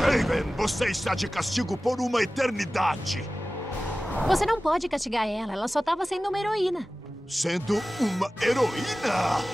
Raven, você está de castigo por uma eternidade. Você não pode castigar ela, ela só estava sendo uma heroína. Sendo uma heroína?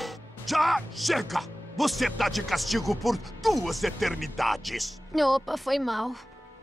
Já chega! Você tá de castigo por duas eternidades. Opa, foi mal.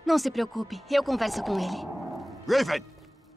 Não se preocupe, eu converso com ele. Raven!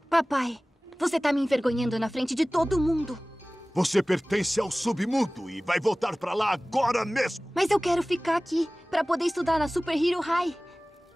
Papai, você tá me envergonhando na frente de todo mundo. Você pertence ao submundo e vai voltar pra lá agora mesmo. Mas eu quero ficar aqui para poder estudar na Super Hero High.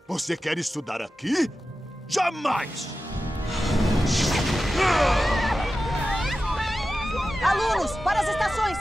Você quer estudar aqui? Jamais! Alunos, para as estações!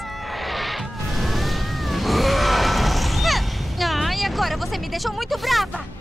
Ah, e agora você me deixou muito brava!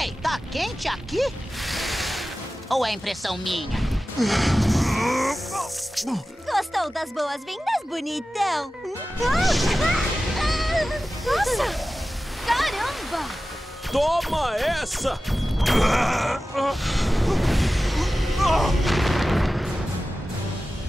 Ei, tá quente aqui? Ou é impressão minha? Gostou das boas-vindas, bonitão? Nossa! Caramba! Toma essa!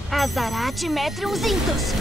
Azarate Metrium Zintos!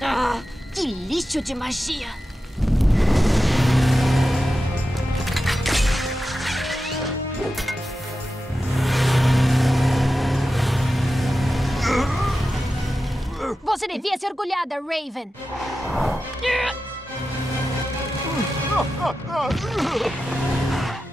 Ah, que lixo de magia! Você devia se orgulhada, Raven.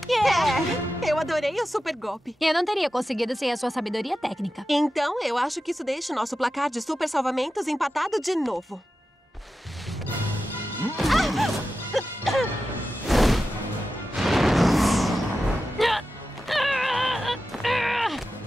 É, eu adorei o super golpe. Eu não teria conseguido sem a sua sabedoria técnica. Então, eu acho que isso deixa o nosso placar de super salvamentos empatado de novo.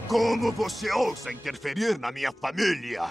Como você ousa interferir na minha família?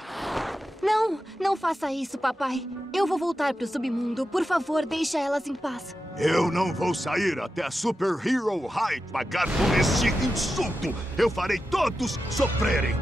Não, não faça isso, papai. Eu vou voltar pro submundo. Por favor, deixa elas em paz. Eu não vou sair até a Super Hero High pagar por esse insulto. Eu farei todos sofrerem.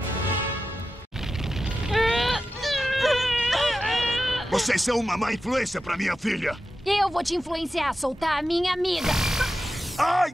Vocês são uma má influência para minha filha. Eu vou te influenciar a soltar a minha amiga. Ai!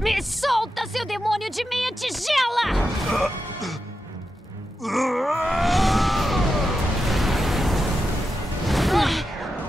Me solta, seu demônio de meia tigela!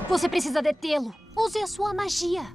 Você precisa detê-lo. Use a sua magia.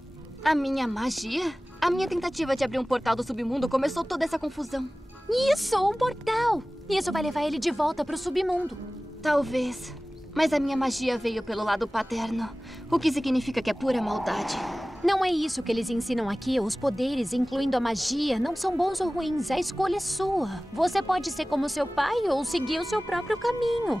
A minha magia? A minha tentativa de abrir um portal do submundo começou toda essa confusão. Isso, um portal. Isso vai levar ele de volta pro submundo. Talvez. Mas a minha magia veio pelo lado paterno, o que significa que é pura maldade. Não é isso que eles ensinam aqui. Os poderes, incluindo a magia, não são bons ou ruins. A escolha é sua. Você pode ser como seu pai ou seguir o seu próprio caminho.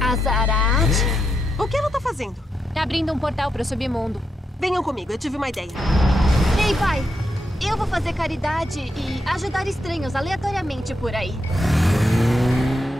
Azarat? O que ela tá fazendo? Abrindo um portal pro submundo. Venham comigo, eu tive uma ideia. Ei, pai! Eu vou fazer caridade e ajudar estranhos aleatoriamente por aí.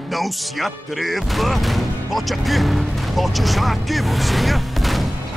Não se atreva! Volte aqui! Volte já aqui, mocinha!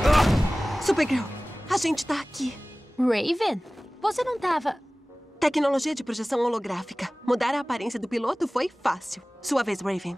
Ah! Supergirl, a gente tá aqui. Raven? Você não tava... Tecnologia de projeção holográfica. Mudar a aparência do piloto foi fácil. Sua vez, Raven.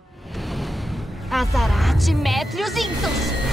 Azarat Metrios Intos!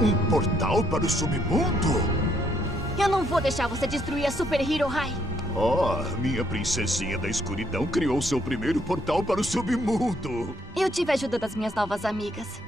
Um portal para o submundo? Eu não vou deixar você destruir a Super Hero High. Oh, minha princesinha da escuridão criou seu primeiro portal para o submundo. Eu tive a ajuda das minhas novas amigas.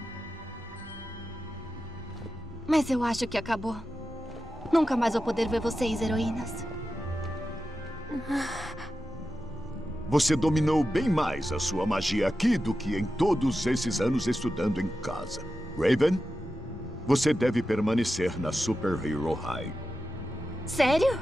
Mas eu acho que acabou. Nunca mais vou poder ver vocês, heroínas. Você dominou bem mais a sua magia aqui do que em todos esses anos estudando em casa. Raven, você deve permanecer na Super Hero High. Sério?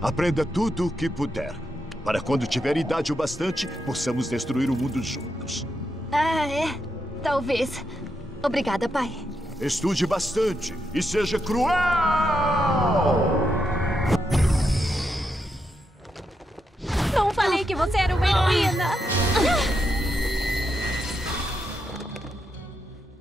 Aprenda tudo o que puder. Para quando tiver idade o bastante, possamos destruir o mundo juntos. Ah, é. Talvez. Obrigada, pai. Estude bastante e seja cruel! Não falei que você era uma heroína!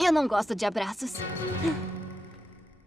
Eu não gosto de abraços.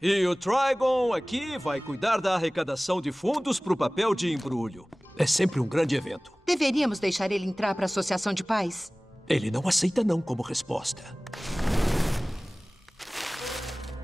E o Trigon aqui vai cuidar da arrecadação de fundos para o papel de embrulho. É sempre um grande evento. Deveríamos deixar ele entrar para a Associação de Pais? Ele não aceita não como resposta.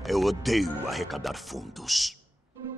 Eu odeio arrecadar fundos.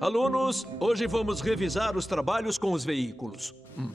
Alunos, hoje vamos revisar os trabalhos com os veículos.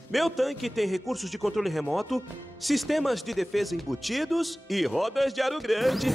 Meu tanque tem recursos de controle remoto, sistemas de defesa embutidos e rodas de aro grande.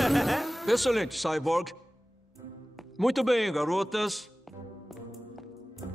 Excelente, Cyborg. Muito bem, garotas.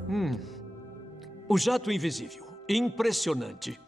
Hum. O jato invisível. Impressionante.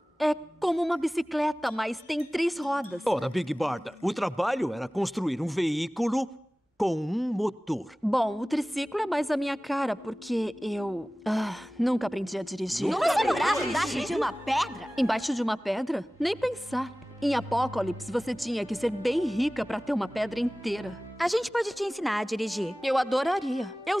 É como uma bicicleta, mas tem três rodas. Ora, Big Barda, o trabalho era construir um veículo com um motor. Bom, o triciclo é mais a minha cara, porque eu ah, nunca aprendi a dirigir. Você morava embaixo de uma pedra? Embaixo de uma pedra? Nem pensar. Em Apocalipse, você tinha que ser bem rica para ter uma pedra inteira. A gente pode te ensinar a dirigir. Eu adoraria. Eu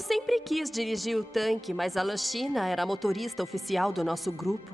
sempre quis dirigir o tanque, mas a Lashina era a motorista oficial do nosso grupo.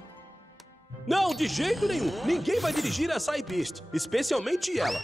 Não, de jeito nenhum. Ninguém vai dirigir a Beast, especialmente ela.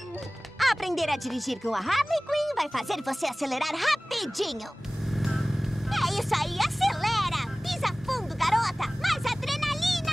Aprender a dirigir com a Harley Quinn vai fazer você acelerar rapidinho. É isso aí, acelera! Pisa fundo, garota! Mais adrenalina!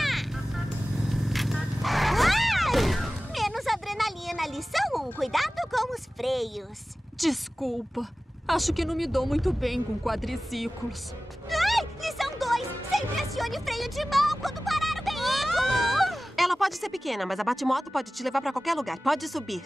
Ai! Menos adrenalina, lição 1. Cuidado com os freios. Desculpa. Acho que não me dou muito bem com quadriciclos. Ai! Lição 2. Sempre acione o freio de mão quando parar o veículo. Ela pode ser pequena, mas a Batmoto pode te levar pra qualquer lugar. Pode subir.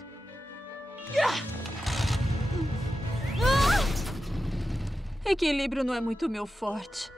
Equilíbrio não é muito meu forte.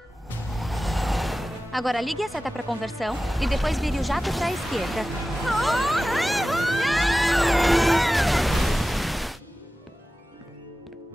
Agora ligue a seta pra conversão e depois vire o jato pra esquerda.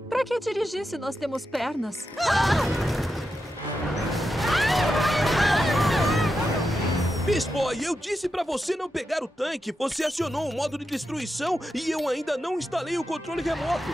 Pra que dirigir se nós temos pernas? Boy, eu disse pra você não pegar o tanque. Você acionou o modo de destruição e eu ainda não instalei o controle remoto.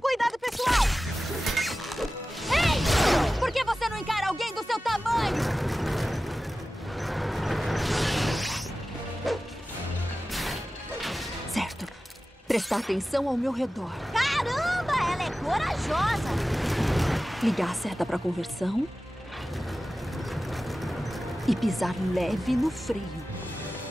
Cuidado, pessoal! Ei! Por que você não encara alguém do seu tamanho? Certo. Prestar atenção ao meu redor. Caramba, ela é corajosa. Ligar a seta para conversão. E pisar leve no freio.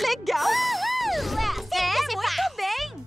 Legal! É, é muito bem!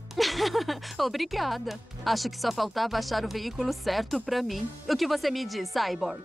Obrigada. Acho que só faltava achar o veículo certo pra mim. O que você me diz, Cyborg?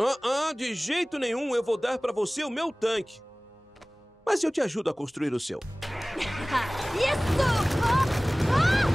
Ah, ah, de jeito nenhum eu vou dar pra você o meu tanque. Mas eu te ajudo a construir o seu. Isso!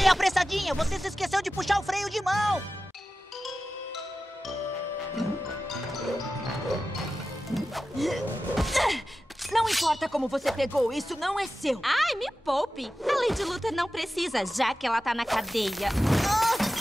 Ei, apressadinha, você se esqueceu de puxar o freio de mão. Não importa como você pegou, isso não é seu. Ai, me poupe. A Lady Luthor não precisa, já que ela tá na cadeia.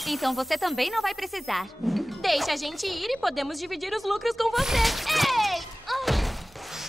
Então você também não vai precisar. Deixa a gente ir e podemos dividir os lucros com você. Ei!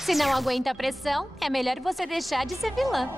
Se não aguenta a pressão, é melhor você deixar de ser vilã.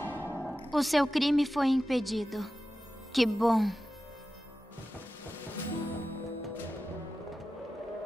O seu crime foi impedido. Que bom.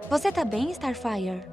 Você tá bem, Starfire?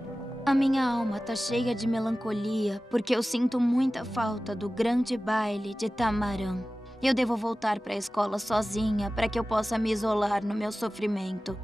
A minha alma tá cheia de melancolia porque eu sinto muita falta do grande baile de Tamarã. Eu devo voltar para a escola sozinha para que eu possa me isolar no meu sofrimento.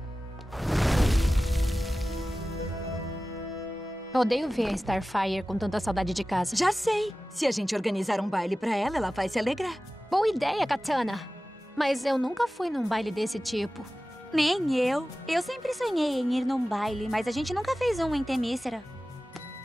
Odeio ver a Starfire com tanta saudade de casa. Já sei. Se a gente organizar um baile pra ela, ela vai se alegrar. Boa ideia, Katana. Mas eu nunca fui num baile desse tipo. Nem eu. Eu sempre sonhei em ir num baile, mas a gente nunca fez um em Temícera.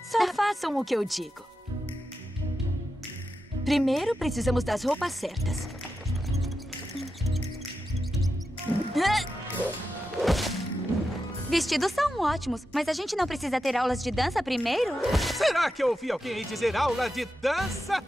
Só façam o que eu digo. Primeiro, precisamos das roupas certas. Vestidos são ótimos, mas a gente não precisa ter aulas de dança primeiro? Será que eu ouvi alguém aí dizer aula de dança?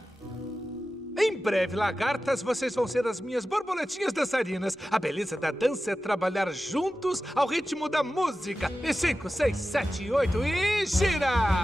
Em breve, lagartas, vocês vão ser as minhas borboletinhas dançarinas. A beleza da dança é trabalhar juntos ao ritmo da música. E 5, 6, 7, 8 e gira!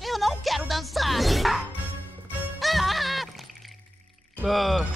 Eu não quero dançar. Ah,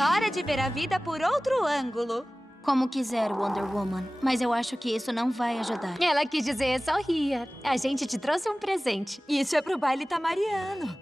Hora de ver a vida por outro ângulo. Como quiser, Wonder Woman. Mas eu acho que isso não vai ajudar. Ela quis dizer sorria. A gente te trouxe um presente. Isso é pro baile tamariano.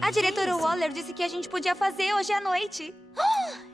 A diretora Waller disse que a gente podia fazer hoje à noite.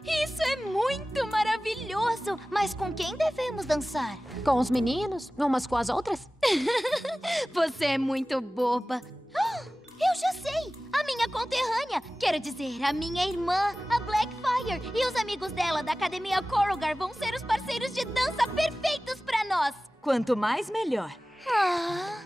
Isso é muito maravilhoso! Mas com quem devemos dançar? Com os meninos? Umas com as outras? Você é muito boba. Ah, Eu já sei! A minha conterrânea! Quero dizer, a minha irmã, a Blackfire, e os amigos dela da Academia Corrugar vão ser os parceiros de dança perfeitos pra nós! Quanto mais, melhor. Ah,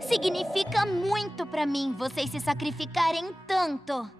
significa muito pra mim vocês se sacrificarem tanto.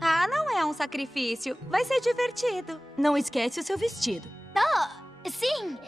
Ah, não é um sacrifício. Vai ser divertido. Não esquece o seu vestido. Ah, sim!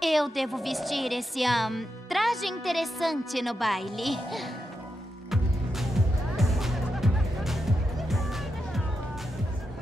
Eu devo vestir esse ahn, traje interessante no baile.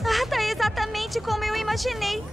Ah, tá exatamente como eu imaginei.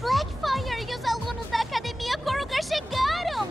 Blackfire e os alunos da Academia Korugar chegaram!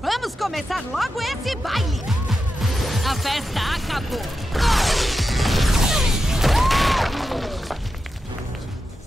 Vamos começar logo esse baile! A festa acabou!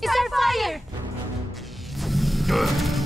Starfire! Grande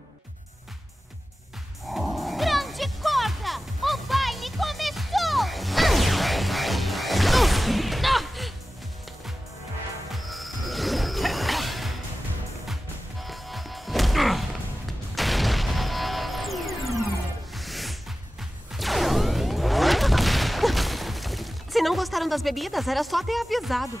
bebidas, era só ter avisado.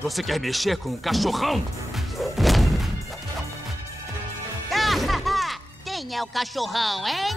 Você quer mexer com um cachorrão? Quem é o cachorrão, hein?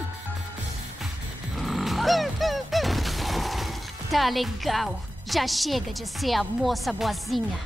Tá legal. Já chega de ser a moça boazinha.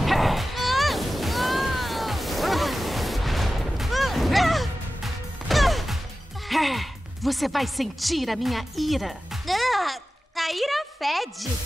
Você vai sentir a minha ira. Fede.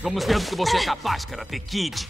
Vamos ver do que você é capaz, Karate Kid.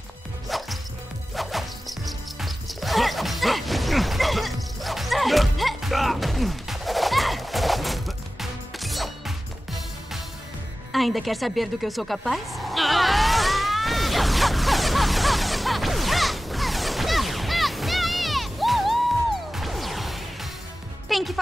Ainda quer saber do que eu sou capaz?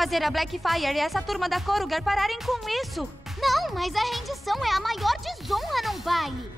Fazer a Blackfire e essa turma da Korugar pararem com isso. Não, mas a rendição é a maior desonra num baile.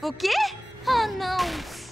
O quê? Ah, não.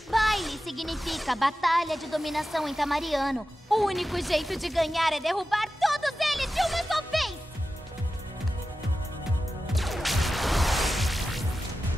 Baile significa batalha de dominação em Tamariano. O único jeito de ganhar é derrubar todos eles de uma só vez.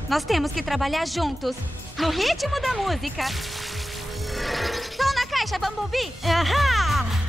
Nós temos que trabalhar juntos, no ritmo da música. Som na caixa, Bumblebee! Ahá!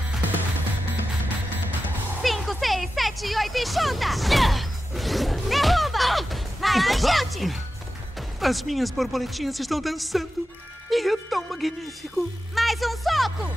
5, 6, 7, 8 e chuta! Derruba! Mais chute! As minhas borboletinhas estão dançando. E é tão magnífico. Mais um soco!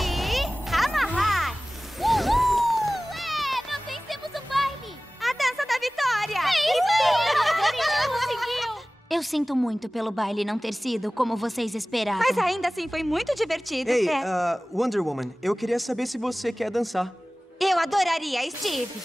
E amarrar! Uhul! É, nós vencemos o baile! A dança da vitória! É isso aí! A gente conseguiu! Eu sinto muito pelo baile não ter sido como vocês esperavam. Mas ainda assim foi muito divertido. Ei, é. ah, Wonder Woman, eu queria saber se você quer dançar. Eu adoraria, Steve.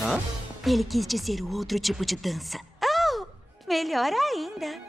Hã? Ele quis dizer o outro tipo de dança. Oh, melhor ainda.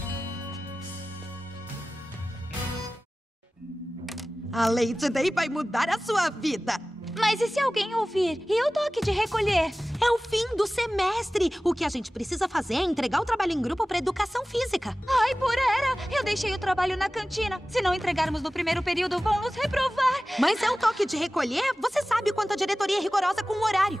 A Lady Day vai mudar a sua vida. Mas e se alguém ouvir? E o toque de recolher? É o fim do semestre. O que a gente precisa fazer é entregar o trabalho em grupo para educação física. Ai, Burera! Eu deixei o trabalho na cantina. Se não entregarmos no primeiro período, vão nos reprovar. Mas é o toque de recolher? Você sabe quanto a diretoria é rigorosa com o horário.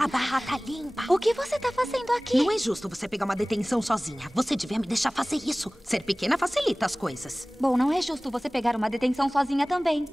A barra tá limpa. O que você tá fazendo aqui? Não é justo você pegar uma detenção sozinha. Você devia me deixar fazer isso. Ser pequena facilita as coisas. Bom, não é justo você pegar uma detenção sozinha também.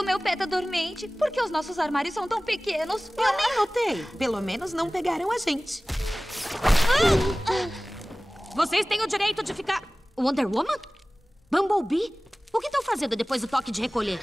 O meu pé tá dormente. Por que os nossos armários são tão pequenos? Eu nem notei. Pelo menos não pegaram a gente. Vocês têm o direito de ficar... Wonder Woman? Bumblebee? O que estão fazendo depois do toque de recolher?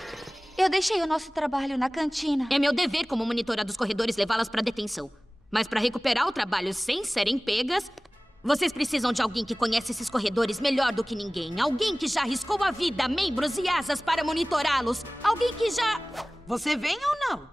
Eu deixei o nosso trabalho na cantina. É meu dever como monitora dos corredores levá-las para detenção. Mas para recuperar o trabalho sem serem pegas, vocês precisam de alguém que conhece esses corredores melhor do que ninguém. Alguém que já arriscou a vida, membros e asas para monitorá-los. Alguém que já... Você vem ou não?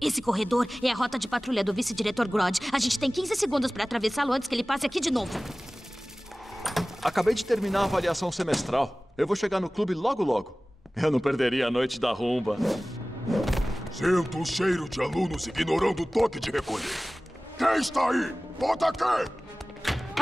Esse corredor é a rota de patrulha do vice-diretor Grod. A gente tem 15 segundos para atravessá-lo antes que ele passe aqui de novo. Acabei de terminar a avaliação semestral. Eu vou chegar no clube logo logo. Eu não perderia a noite da rumba. Sinto o cheiro de alunos ignorando o toque de recolher. Quem está aí? Bota aqui!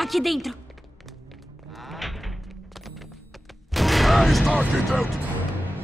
Tá aqui dentro. Quem está aqui dentro.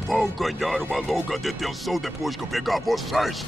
Vão ganhar uma longa detenção depois que eu pegar vocês.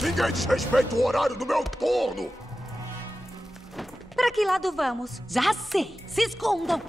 Ninguém desrespeita o horário do meu turno! Pra que lado vamos? Já sei! Se escondam!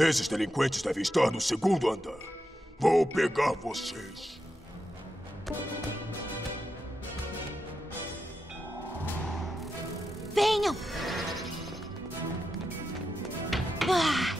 Esses delinquentes devem estar no segundo andar. Vou pegar vocês. Venham. Ah,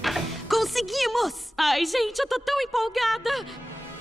conseguimos! Ai, gente, eu tô tão empolgada.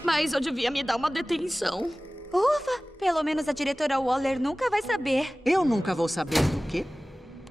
Mas eu devia me dar uma detenção. Ufa! Pelo menos a diretora Waller nunca vai saber. Eu nunca vou saber do quê?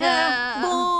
Ah, bom...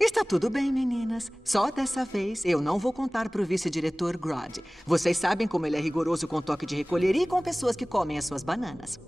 Está tudo bem, meninas. Só dessa vez eu não vou contar pro vice-diretor Grod. Vocês sabem como ele é rigoroso com toque de recolher e com pessoas que comem as suas bananas.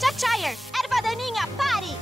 Chachire, erva daninha, pare!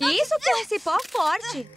Isso é um cipó forte.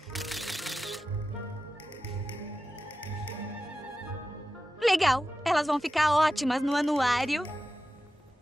Legal, elas vão ficar ótimas no anuário.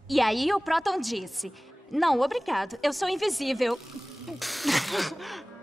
E aí o Proton disse: Não, obrigado, eu sou invisível.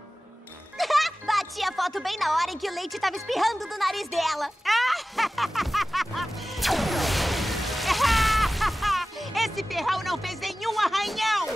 Bati a foto bem na hora em que o leite estava espirrando do nariz dela. Esse ferrão não fez nenhum arranhão!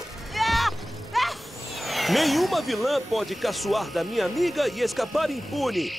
Nenhuma vilã pode caçoar da minha amiga e escapar impune.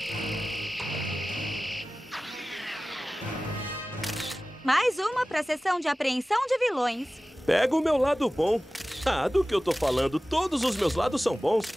Mais uma pra sessão de apreensão de vilões. Pega o meu lado bom. Ah, do que eu tô falando, todos os meus lados são bons.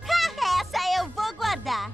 Essa eu vou guardar.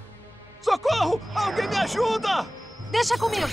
Socorro! Alguém me ajuda! Deixa comigo.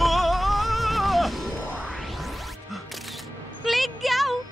Ah! Legal!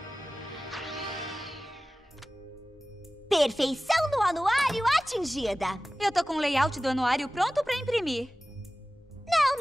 Perfeição no anuário atingida. Eu tô com o layout do anuário pronto pra imprimir.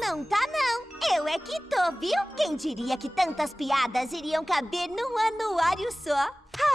Não, tá não. Eu é que tô, viu? Quem diria que tantas piadas iriam caber num anuário só?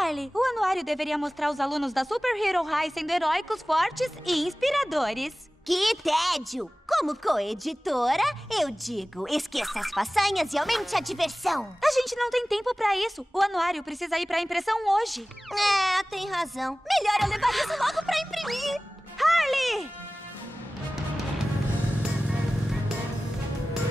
Harley, o anuário deveria mostrar os alunos da Super Hero High sendo heróicos, fortes e inspiradores. Que tédio! Como coeditora, eu digo, esqueça as façanhas e aumente a diversão. A gente não tem tempo pra isso. O anuário precisa ir pra impressão hoje. É, tem razão. Melhor eu levar isso logo pra imprimir. Harley!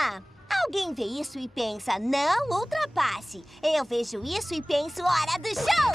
Ah, alguém vê isso e pensa, não ultrapasse. Eu vejo isso e penso, hora do show!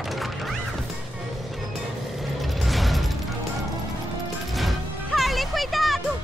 Harley, cuidado!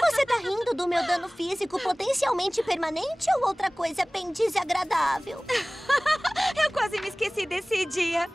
Você tá rindo do meu dano físico potencialmente permanente ou outra coisa bem desagradável? Eu quase me esqueci desse dia.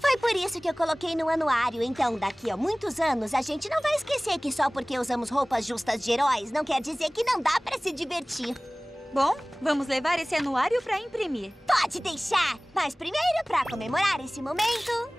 Foi por isso que eu coloquei no anuário. Então, daqui a muitos anos, a gente não vai esquecer que só porque usamos roupas justas de heróis não quer dizer que não dá pra se divertir. Bom, vamos levar esse anuário pra imprimir. Pode deixar! Mas primeiro, pra comemorar esse momento...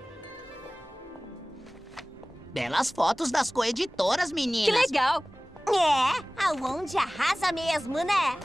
Belas fotos das coeditoras, meninas. Que legal! É, a Wond arrasa mesmo, né?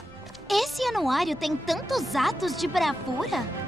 Esse anuário tem tantos atos de bravura.